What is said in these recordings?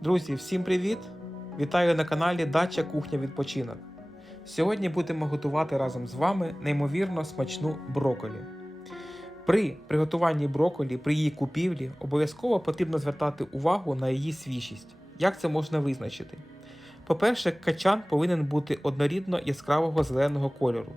Друзі, всім привіт! Вітаю на каналі Дача Кухня Відпочинок. Сьогодні будемо готувати разом з вами неймовірно смачну броколі. При приготуванні броколі, при її купівлі, обов'язково потрібно звертати увагу на її свіжість. Як це можна визначити? По-перше, качан повинен бути однорідно яскравого зеленого кольору.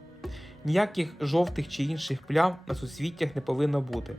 Ніяких жовтих чи інших плям на суцвіттях не повинно бути.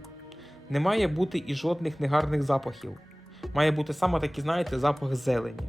Не має бути і жодних негарних запахів. Має бути саме такий, знаєте, запах зелені.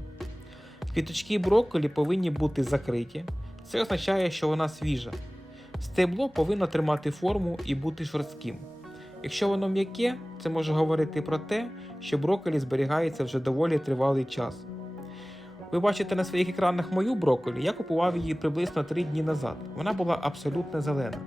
Квіточки брокколі повинні бути закриті. Це означає, що вона свіжа. Стебло повинно тримати форму і бути жорстким. Якщо воно м'яке, це може говорити про те, що брокколі зберігається вже доволі тривалий час. Ви бачите на своїх екранах мою брокколі, я купував її приблизно 3 дні назад. Вона була абсолютно зелена.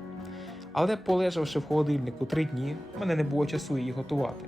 Але полежавши в холодильнику 3 дні, в мене не було часу її готувати.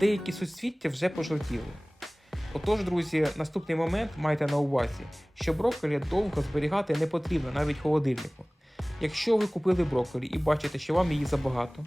Деякі суцвіття вже пожовтіли. Отож, друзі, наступний момент майте на увазі, що брокколі довго зберігати не потрібно навіть холодильнику. Якщо ви купили брокколі і бачите, що вам її забагато,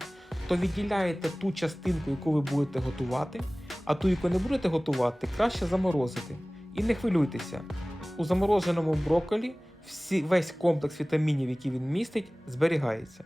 то відділяєте ту частинку, яку ви будете готувати, а ту, яку не будете готувати, краще заморозити. І не хвилюйтеся. У замороженому брокколі всі, весь комплекс вітамінів, які він містить, зберігається.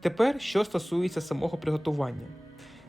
Тепер, що стосується самого приготування.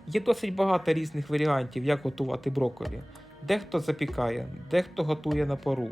Є досить багато різних варіантів, як готувати брокколі. Дехто запікає, дехто готує на пару,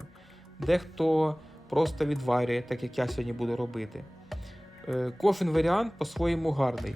дехто просто відварює, так як я сьогодні буду робити. Е, Кожен варіант по-своєму гарний.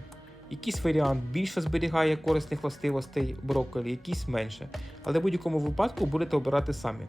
Якийсь варіант більше зберігає корисних властивостей брокколі, якийсь менше. Але в будь-якому випадку будете обирати самі.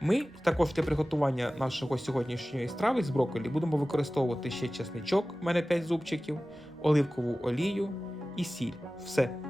Ми також для приготування нашого сьогоднішньої страви з брокколі будемо використовувати ще чесничок, в мене 5 зубчиків, оливкову олію і сіль. Все.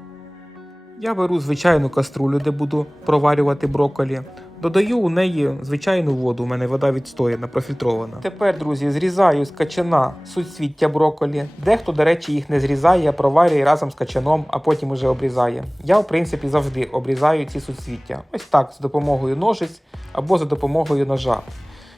Я беру звичайну каструлю, де буду проварювати брокколі. Додаю у неї звичайну воду, у мене вода відстояна, профільтрована. Тепер, друзі, зрізаю з качана суцвіття брокколі. Дехто, до речі, їх не зрізає, а проварює разом з качаном, а потім уже обрізає. Я, в принципі, завжди обрізаю ці суцвіття. Ось так, з допомогою ножиць або за допомогою ножа.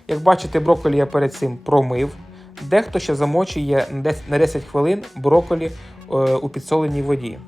Як бачите, брокколі я перед цим промив. Дехто ще замочує на 10 хвилин брокколі е, у підсоленій воді.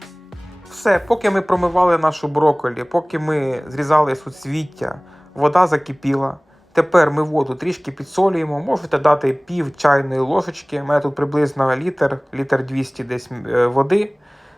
Все, поки ми промивали нашу брокколі, поки ми зрізали суцвіття, вода закипіла. Тепер ми воду трішки підсолюємо. Можете дати пів чайної ложечки. У мене тут приблизно літр, літр 200 десь е, води.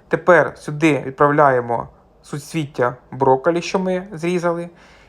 Тепер сюди відправляємо суцвіття брокколі, що ми зрізали,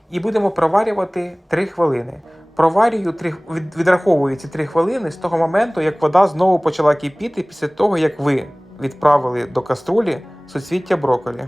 і будемо проварювати 3 хвилини. Проварюю 3, від- відраховую ці 3 хвилини з того моменту, як вода знову почала кипіти після того, як ви відправили до каструлі суцвіття брокколі.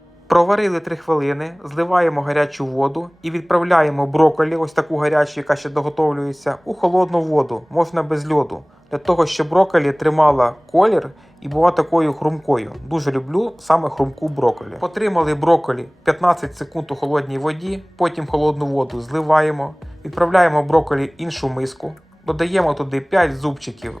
Проварили 3 хвилини, зливаємо гарячу воду і відправляємо брокколі, ось таку гарячу, яка ще доготовлюється, у холодну воду, можна без льоду, для того, щоб брокколі тримала колір і була такою хрумкою. Дуже люблю саме хрумку брокколі. Потримали брокколі 15 секунд у холодній воді, потім холодну воду зливаємо, відправляємо брокколі в іншу миску, додаємо туди 5 зубчиків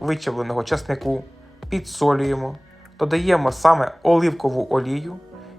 вичавленого часнику, підсолюємо, додаємо саме оливкову олію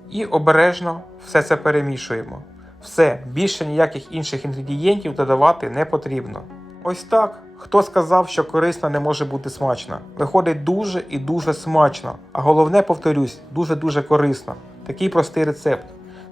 і обережно все це перемішуємо. Все, більше ніяких інших інгредієнтів додавати не потрібно. Ось так. Хто сказав, що корисна не може бути смачна? Виходить дуже і дуже смачно. А головне, повторюсь, дуже-дуже корисно. Такий простий рецепт.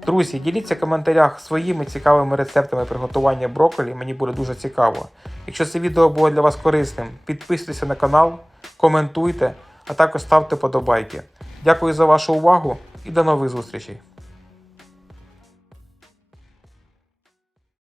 Друзі, діліться в коментарях своїми цікавими рецептами приготування брокколі, мені буде дуже цікаво. Якщо це відео було для вас корисним, підписуйтесь на канал, коментуйте, а також ставте подобайки. Дякую за вашу увагу і до нових зустрічей!